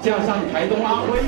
加上台东阿辉。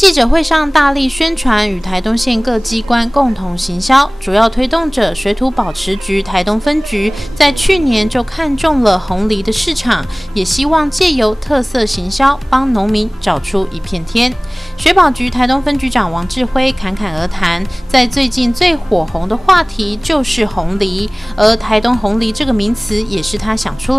记者会上大力宣传，与台东县各机关共同行销，主要推动者水土保持局台东分局在去年就看中了红梨的市场，也希望借由特色行销，帮农民找出一片天。水保局台东分局长王志辉侃侃而谈，在最近最火红的话题就是红梨，而台东红梨这个名词也是他想出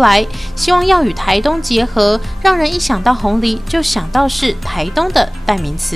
来，希望要与台东结合，让人一想到红梨就想到是台东的代名词。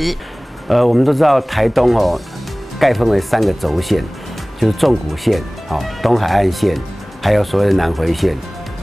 呃，我们都知道台东哦，概分为三个轴线，就是纵谷线、哦东海岸线，还有所谓的南回线。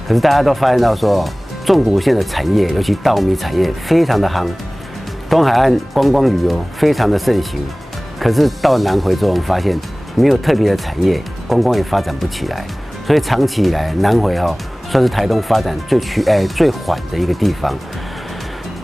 可是大家都发现到说，纵谷线的产业，尤其稻米产业非常的夯，东海岸观光旅游非常的盛行。可是到南回之后，我们发现没有特别的产业，观光也发展不起来。所以长期以来，南回哦算是台东发展最趋哎最缓的一个地方。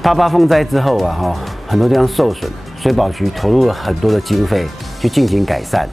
八八风灾之后啊，哈，很多地方受损，水保局投入了很多的经费去进行改善，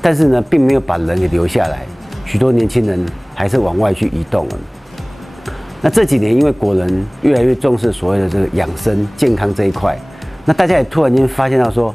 但是呢，并没有把人给留下来，许多年轻人还是往外去移动了。那这几年，因为国人越来越重视所谓的这个养生健康这一块，那大家也突然间发现到说，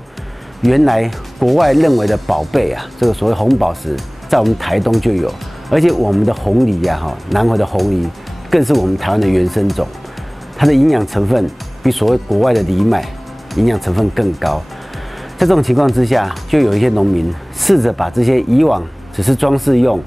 原来国外认为的宝贝啊，这个所谓红宝石，在我们台东就有，而且我们的红梨呀，哈，南回的红梨，更是我们台湾的原生种。它的营养成分比所谓国外的藜麦营养成分更高，在这种情况之下，就有一些农民试着把这些以往只是装饰用、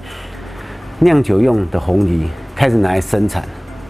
酿酒用的红梨开始拿来生产。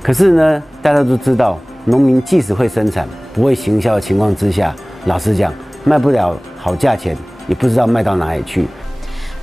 可是呢，大家都知道，农民即使会生产，不会行销的情况之下，老实讲，卖不了好价钱，也不知道卖到哪里去。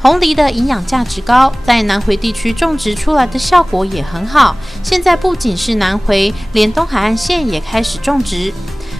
红梨的营养价值高，在南回地区种植出来的效果也很好。现在不仅是南回，连东海岸线也开始种植。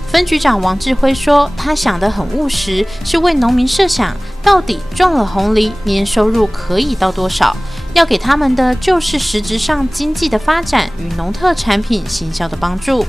分局长王志辉说：“他想得很务实，是为农民设想，到底种了红梨，年收入可以到多少？要给他们的就是实质上经济的发展与农特产品行销的帮助。”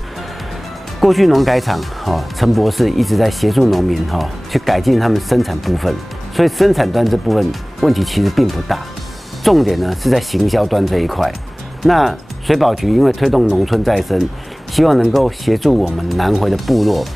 过去农改场，哈，陈博士一直在协助农民，哈，去改进他们生产部分。所以生产端这部分问题其实并不大，重点呢是在行销端这一块。那水保局因为推动农村再生，希望能够协助我们南回的部落，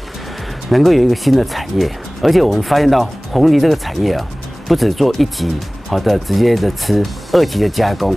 能够有一个新的产业。而且我们发现到红梨这个产业啊，不止做一级好的直接的吃，二级的加工，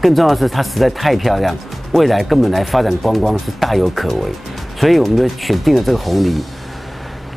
更重要的是它实在太漂亮，未来根本来发展观光是大有可为。所以我们就选定了这个红梨，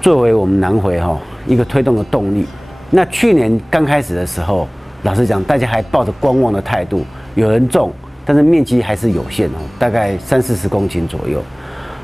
作为我们南回哈一个推动的动力。那去年刚开始的时候，老实讲，大家还抱着观望的态度，有人种，但是面积还是有限哦，大概三四十公顷左右。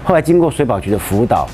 后来经过水保局的辅导，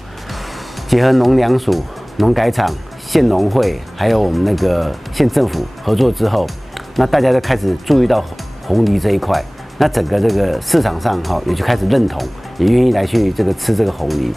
结合农粮署、农改场、县农会，还有我们那个县政府合作之后，那大家就开始注意到红梨这一块，那整个这个市场上哈也就开始认同，也愿意来去这个吃这个红梨。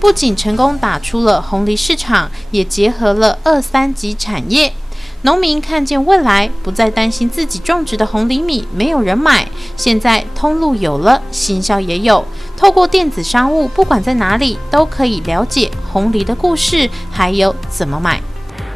不仅成功打出了红梨市场，也结合了二三级产业。农民看见未来，不再担心自己种植的红梨米没有人买。现在通路有了，行销也有，透过电子商务，不管在哪里都可以了解红梨的故事，还有怎么买。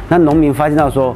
那农民发现到说，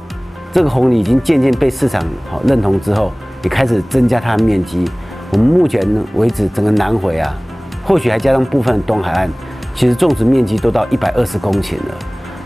这个红梨已经渐渐被市场好认同之后，也开始增加它的面积。我们目前为止，整个南回啊，或许还加上部分东海岸。其实种植面积都到一百二十公顷了，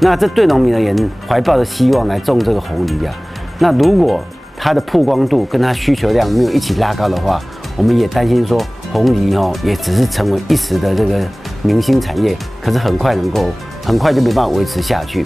那这对农民而言，怀抱着希望来种这个红梨啊。那如果它的曝光度跟它需求量没有一起拉高的话，我们也担心说红梨哦，也只是成为一时的这个明星产业，可是很快能够很快就没办法维持下去。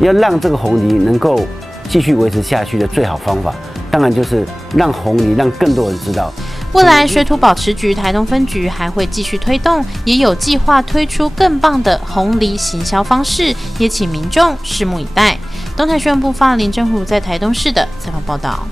要让这个红梨能够继续维持下去的最好方法，当然就是让红梨让更多人知道。未来水土保持局台东分局还会继续推动，也有计划推出更棒的红梨行销方式，也请民众拭目以待。东台宣布发林政府在台东市的采访报道。